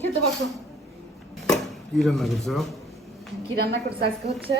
খেতে বসো। কি রান্না করছ? কি রান্না করছে আজকে হচ্ছে?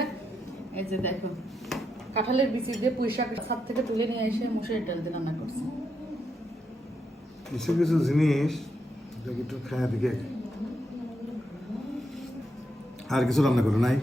এই যে দেখো কাঁঠালের বিচি দিয়ে পুঁই শাক ছাদ থেকে তুলে নিয়ে এসে মুসুরির ডাল দিয়ে রান্না করছে। কিছু কিছু জিনিস দেখি একটু খায় আর কিছু রান্না করো নাই?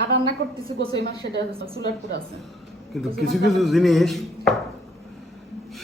আর রান্না করতেছি গোসই মাছ সেটা চুলার পুরো আছে। কিন্তু কিছু কিছু জিনিস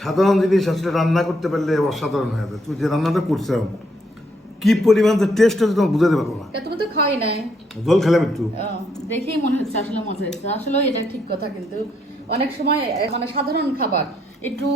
সাধারণ জিনিস আসলে রান্না করতে পারলে অসাধারণ হয়ে যাবে তুমি যে রান্নাটা করছ কি পরিমাণ তো টেস্ট হচ্ছে তোমার বুঝাতে পারব না। তুমি তো খাওয়াই নাই। জল খেলাম একটু। দেখেই মনে হচ্ছে আসলে মজা হয়েছে। আসলে এটা ঠিক কথা কিন্তু অনেক সময় মানে সাধারণ খাবার একটু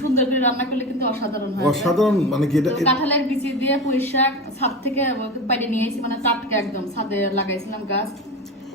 সুন্দর করে রান্না করলে কিন্তু অসাধারণ হয়। অসাধারণ মানে কি এটা কাঁঠালের বিচি দিয়ে পুঁই শাক ছাদ থেকে বাইরে নিয়ে এসেছি মানে টাটকা একদম ছাদে লাগাইছিলাম গাছ।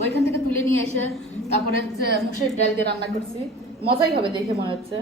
ওইখান থেকে তুলে নিয়ে এসে তারপরে হচ্ছে মুসের ডাল দিয়ে রান্না করছি। মজাই হবে দেখে মনে হচ্ছে।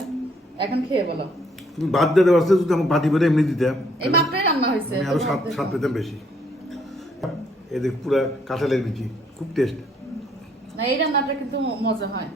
এখন খেয়ে বলো। তুমি ভাত দিতে পারছ যদি আমার বাটি ভরে এমনি দিতে এই মাত্রই রান্না হয়েছে। আমি আরও স্বাদ স্বাদ পেতাম বেশি। এদের পুরো কাঁঠালের বিচি খুব টেস্ট না এই রান্নাটা কিন্তু মজা হয়।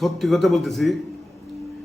সত্যি কথা বলতেছি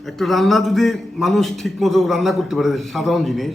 একটা রান্না যদি মানুষ ঠিক মতো রান্না করতে পারে সাধারণ জিনিস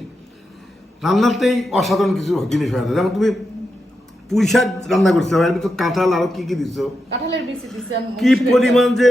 রান্নাতেই অসাধারণ কিছু জিনিস হয় যেমন তুমি পুঁই শাক রান্না করছ এর ভিতর কাঁঠাল আরও কি কি দিছো? কাঁঠালের বিচি দিছি কি পরিমাণ যে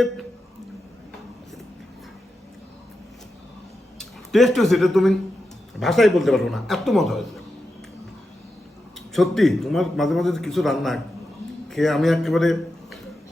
টেস্ট হয়েছে এটা তুমি ভাষায় বলতে পারব না এত মজা হয়েছে। সত্যি তোমার মাঝে মাঝে কিছু রান্না খেয়ে আমি একেবারে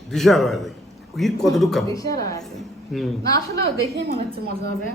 দিশা হয়ে যাই। কি কতটুকু খাব? দেশে আর আছে। হুম। না আসলে দেখেই মনে হচ্ছে মজা হবে।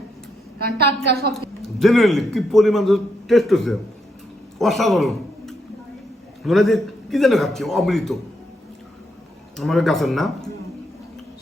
কারণ টাটকা সব জেনারেলি কি পরিমাণ টেস্ট হচ্ছে অসাধারণ। মনে যে কি যেন খাচ্ছি অমৃত। আমাকে গাছের না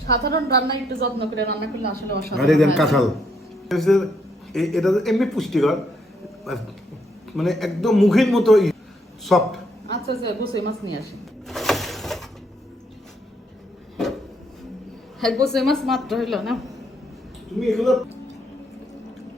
সাধারণ রান্না একটু যত্ন করে রান্না করলে আসলে অসাধারণ। কাঁঠাল। এটা এমনি পুষ্টিকর। মানে একদম মুখের মতো সফট আচ্ছা আচ্ছা গোসই মাছ নিয়ে আসি। হ্যাঁ গোসই মাছ মাত্র হইল না। তুমি এগুলো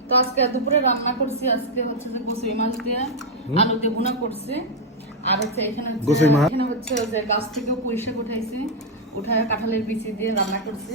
তো আজকে দুপুরে রান্না করছি আজকে হচ্ছে যে গোসই মাছ দিয়ে আলু দিয়ে করছি। আর হচ্ছে এখানে হচ্ছে- এখানে হচ্ছে যে গাছ থেকে শাক উঠাইছি। উঠায় কাঁঠালের বিচি দিয়ে রান্না করছি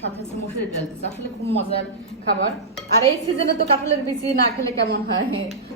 সাথে হচ্ছে মুসুরির ডাল। দিচ্ছি আসলে খুব মজার খাবার। আর এই সিজনে তো কাঁঠালের বিচি না খেলে কেমন হয়?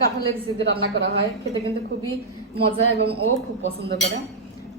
কাঁঠালের বিচি দিয়ে রান্না করা হয়। খেতে কিন্তু খুবই মজা এবং ও খুব পছন্দ করে।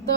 তো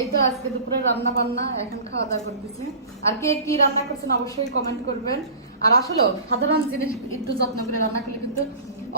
এই তো আজকে দুপুরে রান্না বান্না, এখন খাওয়া দাওয়া করতেছি। আর কে কি রান্না করছেন অবশ্যই কমেন্ট করবেন। আর আসলে সাধারণ জিনিস একটু যত্ন করে রান্না করলে কিন্তু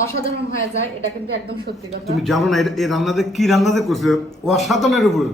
অসাধারণ হয়ে যায়। এটা কিন্তু একদম সত্যি কথা। তুমি জানো না এই রান্নাতে কি রান্নাতে করছে? অসাধারণের উপর।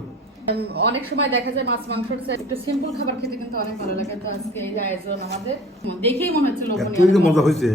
অনেক সময় দেখা যায় মাছ মাংস একটু সিম্পল খাবার খেতে কিন্তু অনেক ভালো লাগে। তো আজকে এই আয়োজন আমাদের দেখেই মনে হচ্ছে লোভনীয় মজা হয়েছে।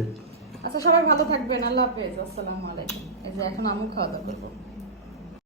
আচ্ছা সবাই ভালো থাকবেন। আল্লাহ হাফেজ। আসসালামু আলাইকুম। এই যে এখন আমি খাওয়া দাওয়া করব।